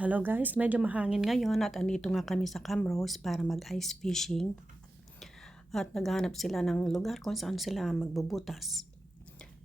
Hello guys, medyo mahangin ngayon at andito nga kami sa Camrose para mag-ice fishing. At naghahanap sila ng lugar kung saan sila magbubutas.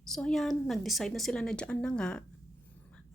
So ayan, nag-decide na sila na dyan na nga.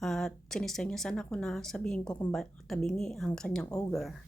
At sinisenyasan ako na sabihin ko kung tabingi ang kanyang ogre.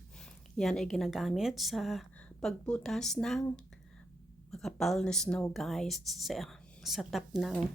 Yan ay ginagamit sa pagbutas ng makapal na snow guys sa, sa top ng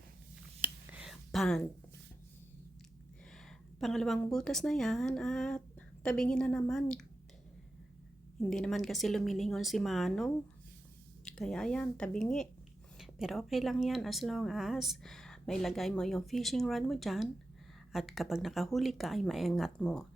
pond. Pangalawang butas na yan at tabingin na naman. Hindi naman kasi lumilingon si Manong. Kaya yan, tabingi. Pero okay lang yan as long as may lagay mo yung fishing rod mo dyan at kapag nakahuli ka ay maingat mo.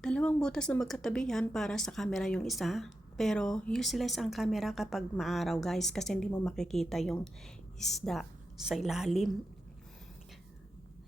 Dalawang butas na magkatabi yan para sa camera yung isa. Pero useless ang camera kapag maaraw guys kasi hindi mo makikita yung isda sa ilalim.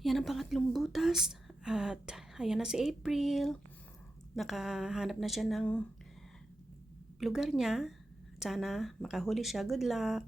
Yan ang pangatlong butas. At ayan na si April. Nakahanap na siya ng lugar niya. Sana makahuli siya. Good luck.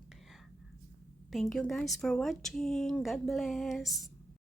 Thank you guys for watching. God bless.